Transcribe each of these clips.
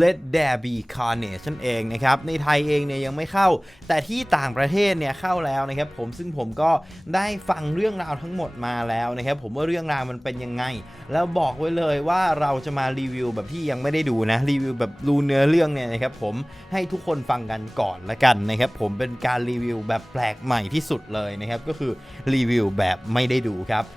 Let There Be Carnage นั่นเองนะครับ ในไทยเองเนี่ยยังไม่เข้า แต่ที่ต่างประเทศเนี่ยเข้าแล้วนะครับผมซึ่งผมก็ได้ฟังเรื่องราวทั้งหมดมาแล้วนะครับผมว่าเรื่องราวมันเป็นยังไง แล้วบอกไว้เลยว่าเราจะมารีวิวแบบที่ยังไม่ได้ดูนะรีวิวแบบรู้เนื้อเรื่องเนี่ยนะครับผมให้ทุกคนฟังกันก่อนละกันนะครับผมเป็นการรีวิวแบบแปลกใหม่ที่สุดเลยนะครับก็คือรีวิวแบบไม่ได้ดูครับ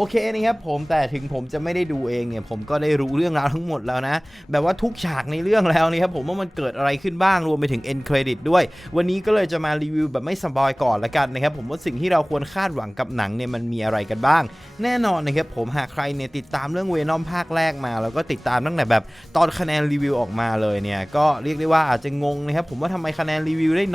โอเคนะครับผมแต่ถึงผมจะไม่ได้ดูเองเนี่ยผมก็ได้รู้เรื่องราวทั้งหมดแล้วนะ แบบว่าทุกฉากในเรื่องแล้วนะครับผมว่ามันเกิดอะไรขึ้นบ้างรวมไปถึง end credit ด้วย วันนี้ก็เลยจะมารีวิวแบบไม่สปอยก่อนละกันนะครับผมว่าสิ่งที่เราควรคาดหวังกับหนังเนี่ยมันมีอะไรกันบ้าง แน่นอนนะครับผมหากใครเนี่ยติดตามเรื่องเวนอมภาคแรกมา แล้วก็ติดตามตั้งแต่แบบตอนคะแนนรีวิวออกมาเลยเนี่ยก็เรียกได้ว่าอาจจะงงนะครับผมว่าทำไมคะแนนรีวิวได้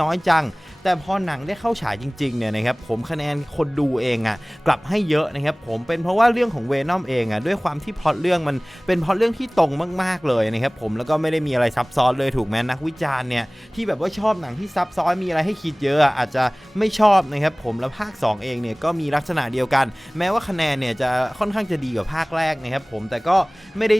น้อยจัง แต่พอหนังได้เข้าฉายจริงๆเนี่ยนะครับผมคะแนนคนดูเองอะ่ะกลับให้เยอะนะครับผมเป็นเพราะว่าเรื่องของเวนอมเองอะ่ะด้วยความที่พล็อตเรื่องมันเป็นพล็อตเรื่องที่ตรงมากๆเลยนะครับผมแล้วก็ไม่ได้มีอะไรซับซ้อนเลยถูกไหมนักวิจารณ์เนี่ยที่แบบว่าชอบหนังที่ซับซ้อนมีอะไรให้คิดเยอะอะอาจจะไม่ชอบนะครับผมแล้วภาค 2 เองเนี่ยก็มีลักษณะเดียวกัน แม้ว่าคะแนนเนี่ยจะค่อนข้างจะดีกว่าภาคแรกนะครับผมแต่ก็ไม่ได้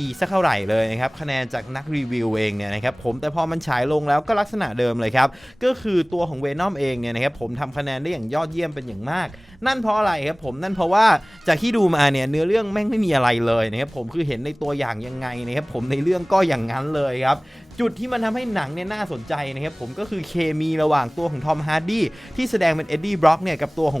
ดีสักเท่าไหร่เลยนะครับคะแนนจากนักรีวิวเองเนี่ยนะครับผมแต่พอมันฉายลงแล้วก็ลักษณะเดิมเลยครับก็คือตัวของเวนอมเองเนี่ยนะครับผมทำคะแนนได้อย่างยอดเยี่ยมเป็นอย่างมาก นั่นเพราะอะไรครับผมนั่นเพราะว่าจากที่ดูมาเนี่ยเนื้อเรื่องแม่งไม่มีอะไรเลยนะครับผมคือเห็นในตัวอย่างยังไงนะครับผมในเรื่องก็อย่างนั้นเลยครับจุดที่มันทำให้หนังเนี่ยน่าสนใจนะครับผมก็คือเคมีระหว่างตัวของทอมฮาร์ดี้ที่แสดงเป็นเอ็ดดี้บล็อกเนี่ยกับตัวขอ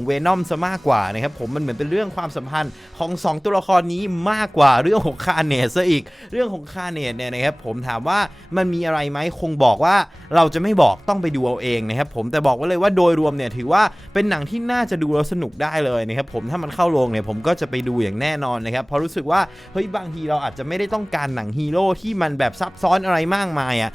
งเวนอมซะมากกว่านะครับผมมันเหมือนเป็นเรื่องความสัมพันธ์ของ 2 ตัวละครนี้มากกว่าเรื่องของคาเนสซะอีก เรื่องของคาเนสเนี่ยนะครับผมถามว่ามันมีอะไรไหมคงบอกว่าเราจะไม่บอกต้องไปดูเอาเองนะครับผมแต่บอกไว้เลยว่าโดยรวมเนี่ยถือว่าเป็นหนังที่น่าจะดูแล้วสนุกได้เลยนะครับผมถ้ามันเข้าโรงเนี่ยผมก็จะไปดูอย่างแน่นอนนะครับเพราะรู้สึกว่าเฮ้ยบางทีเราอาจจะไม่ได้ต้องการหนังฮีโร่ที่มันแบบซับซ้อนอะไรมากมายอะ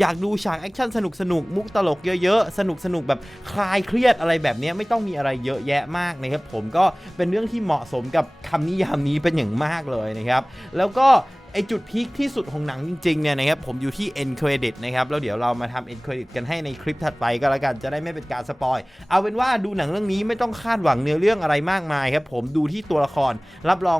อยากดูฉากแอคชั่นสนุกสนุกมุกตลกเยอะๆสนุกสนุกแบบคลายเครียดอะไรแบบนี้ไม่ต้องมีอะไรเยอะแยะมากนะครับผมก็เป็นเรื่องที่เหมาะสมกับคำนิยามนี้เป็นอย่างมากเลยนะครับแล้วก็ ไอจุดพีคที่สุดของหนังจริงๆเนี่ยนะครับผมอยู่ที่ end credit นะครับแล้วเดี๋ยวเรามาทำ end credit กันให้ในคลิปถัดไปก็แล้วกันจะได้ไม่เป็นการสปอยเอาเป็นว่าดูหนังเรื่องนี้ไม่ต้องคาดหวังเนื้อเรื่องอะไรมากมายครับผมดูที่ตัวละครรับรอง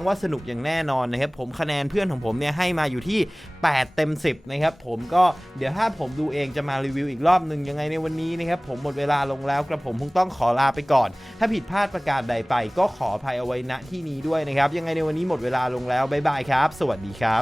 ว่าสนุกอย่างแน่นอนนะครับผมคะแนนเพื่อนของผมเนี่ยให้มาอยู่ที่ 8 เต็ม 10นะครับผมก็เดี๋ยวถ้าผมดูเองจะมารีวิวอีกรอบหนึ่งยังไงในวันนี้นะครับผมหมดเวลาลงแล้วกระผมคงต้องขอลาไปก่อน ถ้าผิดพลาดประการใดไป ก็ขออภัยเอาไว้ณที่นี้ด้วยนะครับยังไงในวันนี้หมดเวลาลงแล้วบ๊ายบายครับ สวัสดีครับ